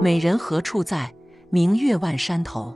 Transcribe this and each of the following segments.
美人何处在？明月万山头。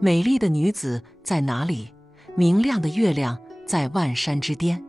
美丽的女子在哪里？明亮的月亮在万山之巅。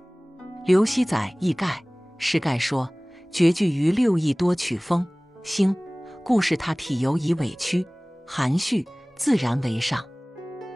刘熙载译盖，诗盖说：绝句于六艺多取风星，故事他体犹以委屈含蓄自然为上。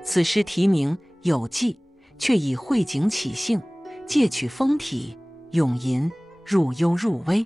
此诗题名有记，却以绘景起兴，借取风体，咏吟入幽入微。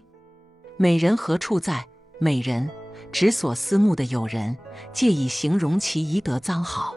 美人何处在？美人。指所思慕的友人，借以形容其宜得臧好。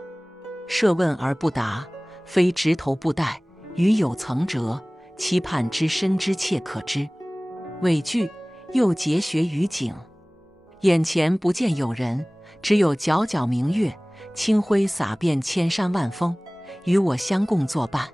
设问而不答，非直头不待，与有曾折，期盼之深之切可知。尾句又结学于景，眼前不见友人，只有皎皎明月，清辉洒遍千山万峰，与我相共作伴。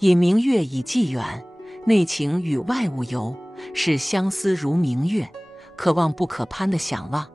引明月以寄远，内情与外物游，是相思如明月。可望不可攀的想望，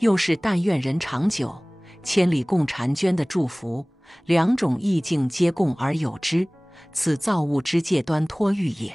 又是但愿人长久，千里共婵娟的祝福，两种意境皆共而有之，此造物之界端托喻也。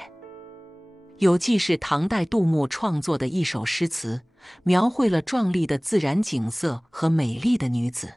有记是唐代杜牧创作的一首诗词，描绘了壮丽的自然景色和美丽的女子。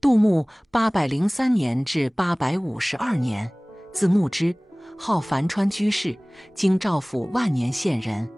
杜牧八百零三年至八百五十二年，字牧之，号樊川居士，京兆府万年县人。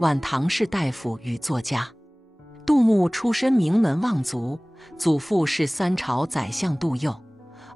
晚唐士大夫与作家，杜牧出身名门望族，祖父是三朝宰相杜佑。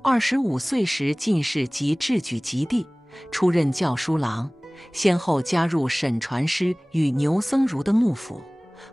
二十五岁时进士及制举及第，出任教书郎，先后加入沈传师与牛僧孺的幕府。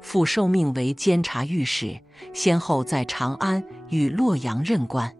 复受命为监察御史，先后在长安与洛阳任官。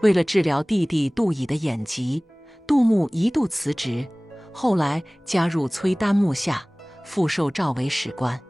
为了治疗弟弟杜乙的眼疾，杜牧一度辞职，后来加入崔丹幕下。复受召为史官，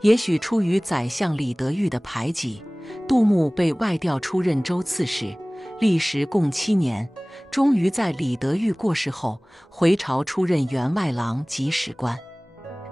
也许出于宰相李德裕的排挤，杜牧被外调出任州刺史，历时共七年，终于在李德裕过世后回朝出任员外郎及史官。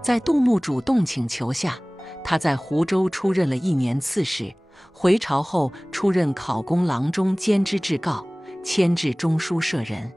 在杜牧主动请求下，他在湖州出任了一年刺史，回朝后出任考功郎中兼知制告，迁至中书舍人。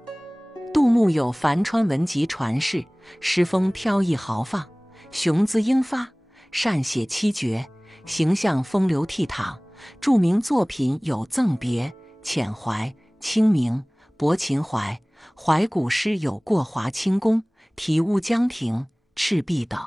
杜牧有樊川文集传世，诗风飘逸豪放，雄姿英发，善写七绝，形象风流倜傥。著名作品有《赠别》《遣怀》《清明》《泊秦淮》，怀古诗有《过华清宫》《题乌江亭》《赤壁》等。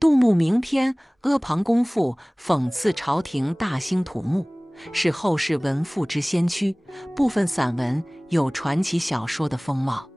杜牧名篇《阿房宫赋》讽刺朝廷大兴土木，是后世文赋之先驱。部分散文。有传奇小说的风貌。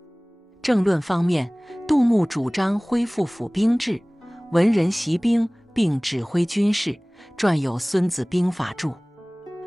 政论方面，杜牧主张恢复府兵制，文人习兵并指挥军事，撰有《孙子兵法注》。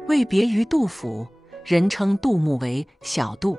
为别于杜甫，人称杜牧为小杜。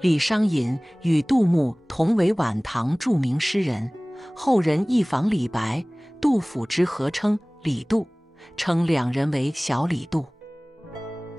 李商隐与杜牧同为晚唐著名诗人，后人忆访李白、杜甫之合称李杜，称两人为小李杜。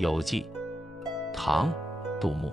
有记，唐，杜牧。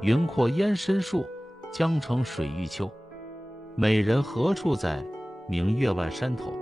云阔烟深树，江城水欲秋。美人何处在？明月万山头。